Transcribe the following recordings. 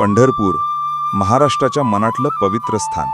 पंढरपूर महाराष्ट्राच्या मनातलं पवित्र स्थान.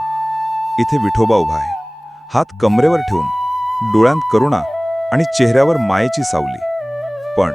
इथे विठोबा उभा आहे. हात कमरेवर ठेवून डोळ्यांत करुणा आणि चेहऱ्यावर मायेची सावली. पण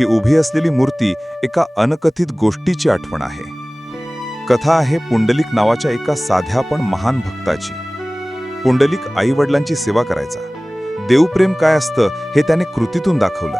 ही उभी असलेली मूर्ती एका अनकथित गोष्टीची आठवण आहे. कथा आहे पुंडलिक नावाच्या एका साध्या पण महान भक्ताची. पुंडलिक आईवडिलांची सेवा करायचा. देवप्रेम काय असतं हे त्याने कृतीतून दाखवलं.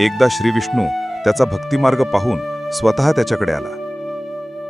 एकदा श्रीविष्णू त्याचा भक्तिमार्ग पाहून स्वतः त्याच्याकडे आला.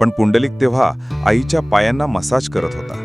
पण पुंडलिक तेव्हा आईच्या पायांना मसाज करत होता.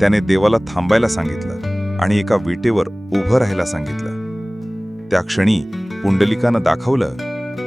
त्याने देवाला थांबायला सांगितलं आणि एका विटेवर उभं राहायला सांगितलं. त्या क्षणी पुंडलिकानं दाखवलं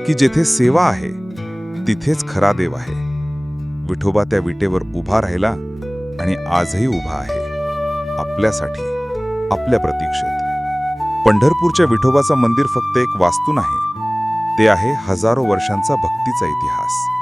की जेथे सेवा आहे तिथेच खरा देव आहे. विठोबा त्या विटेवर उभा राहिला आणि आजही उभा आहे. आपल्यासाठी आपल्या प्रतीक्षेत. पंढरपूरच्या विठोबाचं मंदिर फक्त एक वास्तू नाही ते आहे हजारो वर्षांचा भक्तीचा इतिहास.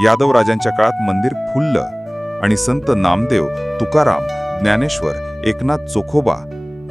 यादव राजांच्या काळात मंदिर फुललं आणि संत नामदेव तुकाराम ज्ञानेश्वर एकनाथ चोखोबा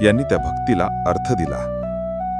यांनी त्या भक्तीला अर्थ दिला.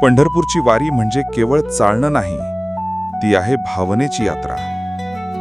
पंढरपूरची वारी म्हणजे केवळ चालणं नाही ती आहे भावनेची यात्रा.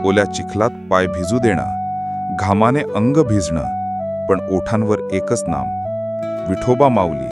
ओल्या चिखलात पाय भिजू देणं घामाने अंग भिजणं पण ओठांवर एकच नाम विठोबा माऊली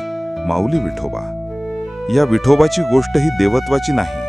माऊली विठोबा. या विठोबाची गोष्ट ही देवत्वाची नाही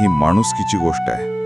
ही माणुसकीची गोष्ट आहे.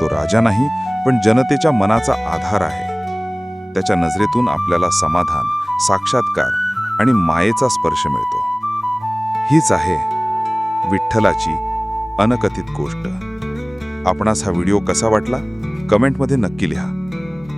तो राजा नाही पण जनतेच्या मनाचा आधार आहे. त्याच्या नजरेतून आपल्याला समाधान साक्षात्कार आणि मायेचा स्पर्श मिळतो. हीच आहे विठ्ठलाची अनकथित गोष्ट. आपणास हा व्हिडिओ कसा वाटला? कमेंटमध्ये नक्की लिहा.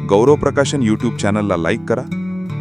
गौरव प्रकाशन यूट्यूब चॅनलला लाईक करा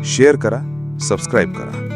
शेअर करा सबस्क्राईब करा.